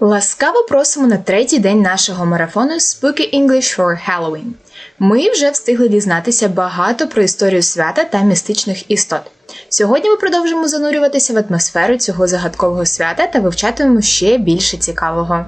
Ласкаво просимо на третій день нашого марафону Spooky English for Halloween. Ми вже встигли дізнатися багато про історію свята та містичних істот. Сьогодні ми продовжимо занурюватися в атмосферу цього загадкового свята та вивчатимемо ще більше цікавого.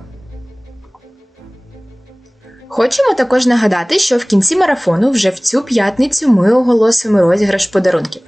Хочемо також нагадати, що в кінці марафону вже в цю п'ятницю ми оголосимо розіграш подарунків.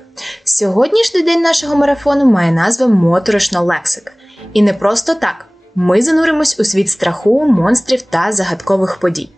Сьогоднішній день нашого марафону має назву Моторошна лексика. І не просто так. Ми зануримось у світ страху, монстрів та загадкових подій.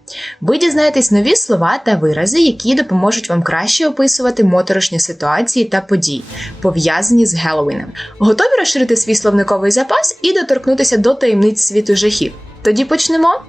Ви дізнаєтесь нові слова та вирази, які допоможуть вам краще описувати моторошні ситуації та події, пов'язані з Геловіном. Готові розширити свій словниковий запас і доторкнутися до таємниць світу жахів. Тоді почнемо.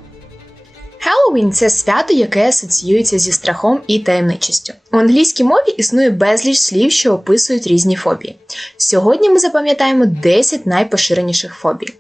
Хеллоуін – це свято, яке асоціюється зі страхом і таємничістю. У англійській мові існує безліч слів, що описують різні фобії. Сьогодні ми запам'ятаємо 10 найпоширеніших фобій.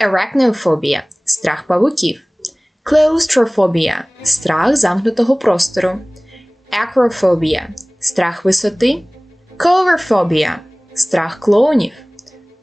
Arachnophobia – страх павуків. Claustrophobia – страх замкнутого простору. Acrophobia – страх висоти. Coverphobia – страх клоунів.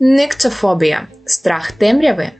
Nyctophobia – страх темряви.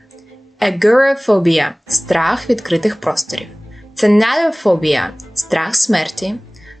Agoraphobia – страх відкритих просторів. Thanatophobia – страх смерті.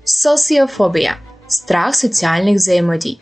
Sociophobia – страх соціальних взаємодій.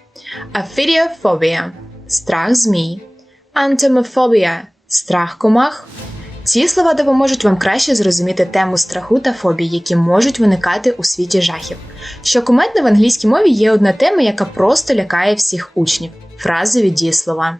Aphidiophobia – страх змій. Entomophobia – страх комах. Ці слова допоможуть вам краще зрозуміти тему страху та фобій, які можуть виникати у світі жахів. Що куметно в англійській мові є одна тема, яка просто лякає всіх учнів фразові дієслова.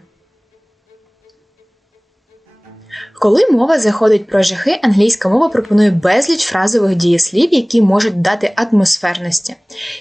Коли мова заходить про жахи, англійська мова пропонує безліч фразових дієслів, які можуть дати атмосферності.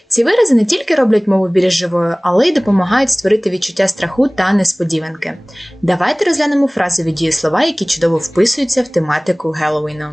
Ці вирази не тільки роблять мову більш живою, але й допомагають створити відчуття страху та несподіванки. Давайте розглянемо фразові дієслова, які чудово вписуються в тематику Геловіну.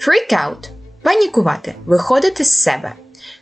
Freak out – панікувати, виходити з себе.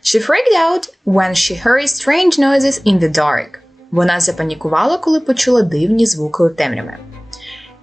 She freaked out when she heard strange noises in the dark. Вона запанікувала, коли почула дивні звуки у темряві.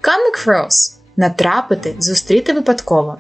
Come across натрапити, зустріти випадково.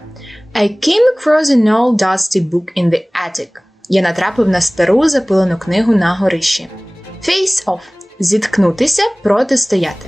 I came across an old dusty book in the attic. Я натрапив на стару запилену книгу на горищі. Face off зіткнутися, протистояти.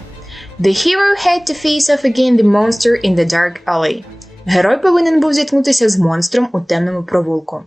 The hero had to face off again the monster in the dark alley. Герой повинен був зіткнутися з монстром у темному провулку.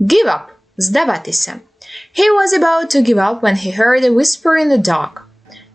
Give up здаватися. He was about to give up when he heard a whisper in the dark.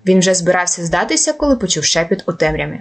Він вже збирався здатися, коли почув шепіт у темряві.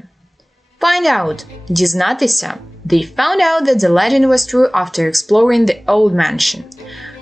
Find out – дізнатися. They found out that the legend was true after exploring the old mansion.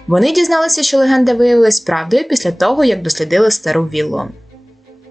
Вони дізналися, що легенда виявилась правдою після того, як дослідили стару віллу.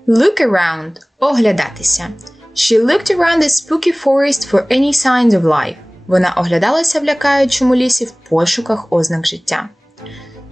Look around – оглядатися. She looked around the spooky forest for any signs of life. Вона оглядалася в лякаючому лісі в пошуках ознак життя.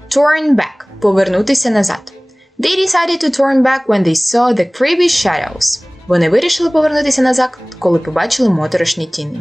Turn back – повернутися назад. They decided to turn back when they saw the creepy shadows. Вони вирішили повернутися назад, коли побачили моторошні тіні.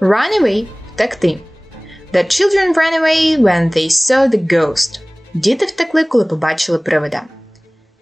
Run away – втекти. The children ran away when they saw the ghost. Діти втекли, коли побачили привида.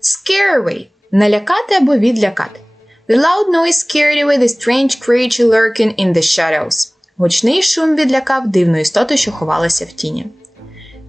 Scare away – налякати або відлякати. The loud noise scared away the strange creature lurking in the shadows. Гучний шум відлякав дивну істоту, що ховалася в тіні.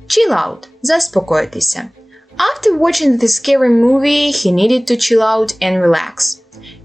Chill out – заспокоїтися. After watching the scary movie, he needed to chill out and relax.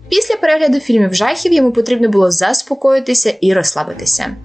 Після перегляду фільмів жахів йому потрібно було заспокоїтися і розслабитися.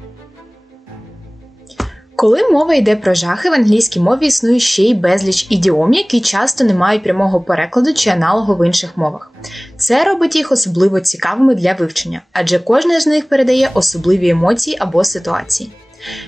Коли мова йде про жахи, в англійській мові існує ще й безліч ідіом, які часто не мають прямого перекладу чи аналогу в інших мовах. Це робить їх особливо цікавими для вивчення, адже кожна з них передає особливі емоції або ситуації.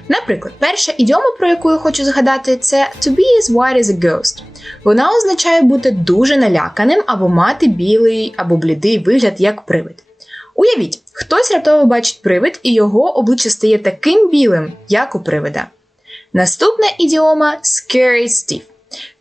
Наприклад, перша ідіома, про яку я хочу згадати, це to be as white as a ghost. Вона означає бути дуже наляканим або мати білий або блідий вигляд як привид. Уявіть, хтось раптово бачить привид, і його обличчя стає таким білим, як у привида. Наступна ідіома scary stiff.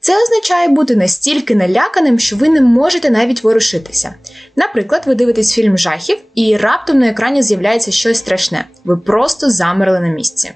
Це означає бути настільки наляканим, що ви не можете навіть ворушитися. Наприклад, ви дивитесь фільм жахів, і раптом на екрані з'являється щось страшне. Ви просто замерли на місці.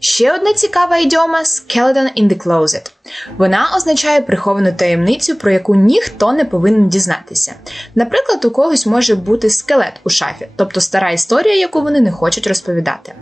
Ще одна цікава ідіома skeleton in the closet. Вона означає приховану таємницю, про яку ніхто не повинен дізнатися. Наприклад, у когось може бути скелет у шафі, тобто стара історія, яку вони не хочуть розповідати.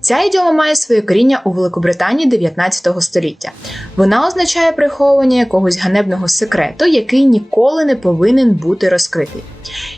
Ця ідіома має своє коріння у Великобританії 19 століття. Вона означає приховування якогось ганебного секрету, який ніколи не повинен бути розкритий.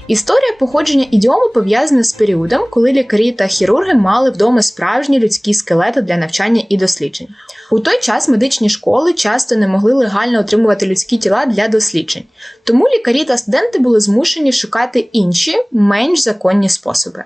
Історія походження ідіоми пов'язана з періодом, коли лікарі та хірурги мали вдома справжні людські скелети для навчання і досліджень. У той час медичні школи часто не могли легально отримувати людські тіла для досліджень, тому лікарі та студенти були змушені шукати інші, менш законні способи.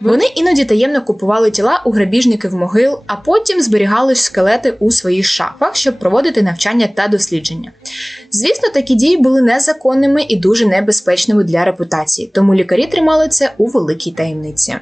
Вони іноді таємно купували тіла у грабіжників могил, а потім зберігали скелети у своїх шафах, щоб проводити навчання та дослідження. Звісно, такі дії були незаконними і дуже небезпечними для репутації, тому лікарі тримали це у великій таємниці.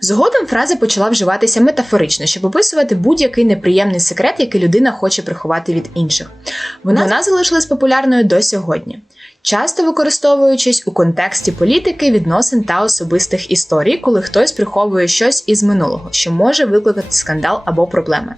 Згодом фраза почала вживатися метафорично, щоб описувати будь-який неприємний секрет, який людина хоче приховати від інших. Вона, Вона залишилась популярною до сьогодні, часто використовуючись у контексті політики, відносин та особистих історій, коли хтось приховує щось із минулого, що може викликати скандал або проблеми.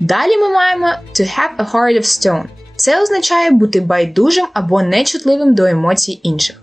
Далі ми маємо to have a heart of stone. Це означає бути байдужим або нечутливим до емоцій інших.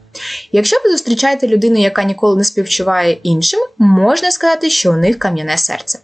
Якщо ви зустрічаєте людину, яка ніколи не співчуває іншим, можна сказати, що у них кам'яне серце.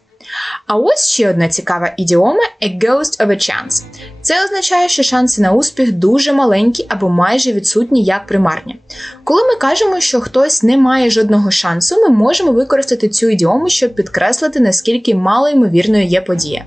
А ось ще одна цікава ідіома a ghost of a chance. Це означає, що шанси на успіх дуже маленькі або майже відсутні як примарні. Коли ми кажемо, що хтось не має жодного шансу, ми можемо використати цю ідіому, щоб підкреслити, наскільки малоймовірною є подія.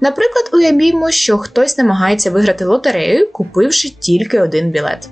Наприклад, уявімо, що хтось намагається виграти лотерею, купивши тільки один білет.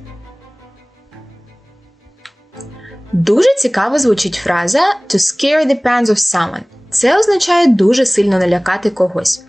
Дуже цікаво звучить фраза to scare the pants of someone. Це означає дуже сильно налякати когось.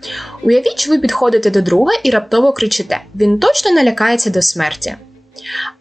Уявіть, що ви підходите до друга і раптово кричите: він точно налякається до смерті.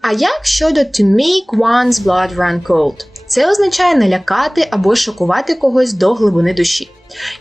А як щодо to make one's blood run cold? Це означає налякати або шокувати когось до глибини душі.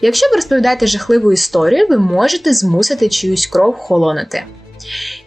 Якщо ви розповідаєте жахливу історію, ви можете змусити чиюсь кров холонити.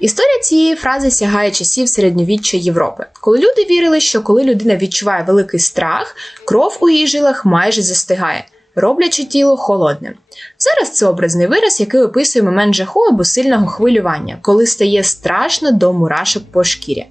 Історія цієї фрази сягає часів середньовіччя Європи, коли люди вірили, що коли людина відчуває великий страх, кров у її жилах майже застигає, роблячи тіло холодним. Зараз це образний вираз, який описує момент жаху або сильного хвилювання, коли стає страшно до мурашок по шкірі.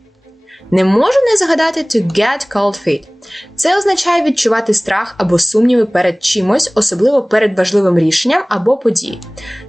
Не можу не згадати to get cold feet. Це означає відчувати страх або сумніви перед чимось, особливо перед важливим рішенням або подією.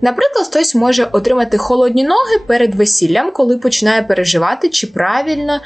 Наприклад, хтось може отримати холодні ноги перед весіллям, коли починає переживати, чи правильно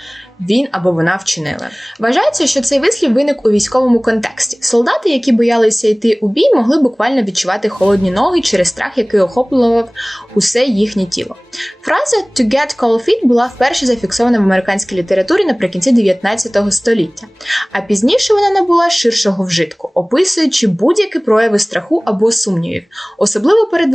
він або вона вчинили. Вважається, що цей вислів виник у військовому контексті. Солдати, які боялися йти у бій, могли буквально відчувати холодні ноги через страх, який охоплював усе їхнє тіло. Фраза «to get cold feet» була вперше зафіксована в американській літературі наприкінці 19 століття. А пізніше вона набула ширшого вжитку, описуючи будь-які прояви страху або сумнівів, особливо перед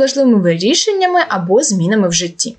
важливими рішеннями або змінами в житті.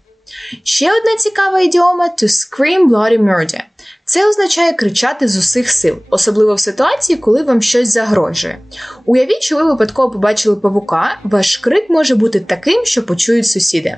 Ще одна цікава ідіома to scream bloody murder. Це означає кричати з усіх сил, особливо в ситуації, коли вам щось загрожує. Уявіть, що ви випадково побачили павука, ваш крик може бути таким, що почують сусіди.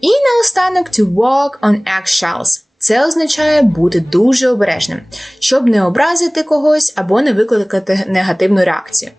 І наостанок to walk on eggshells. Це означає бути дуже обережним, щоб не образити когось або не викликати негативну реакцію.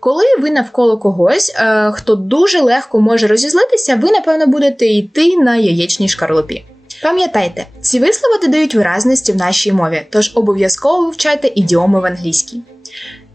Коли ви навколо когось, е, хто дуже легко може розізлитися, ви, напевно, будете йти на яєчній шкарлупі. Пам'ятайте, ці вислови додають виразності в нашій мові, тож обов'язково вивчайте ідіоми в англійській.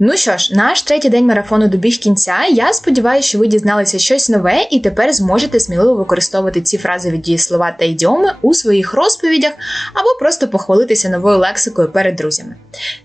Ну що ж, наш третій день марафону добіг кінця. Я сподіваюся, що ви дізналися щось нове і тепер зможете сміливо використовувати ці фразові дієслова та ідіоми у своїх розповідях або просто похвалитися новою лексикою перед друзями.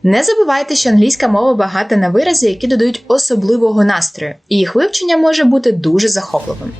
Не забувайте, що англійська мова багата на вирази, які додають особливого настрою, і їх вивчення може бути дуже захопливим.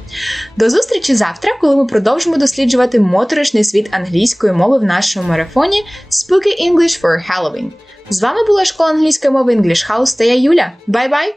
До зустрічі завтра, коли ми продовжимо досліджувати моторошний світ англійської мови в нашому марафоні Spooky English for Halloween. З вами була школа англійської мови English House та я Юля. Бай-бай!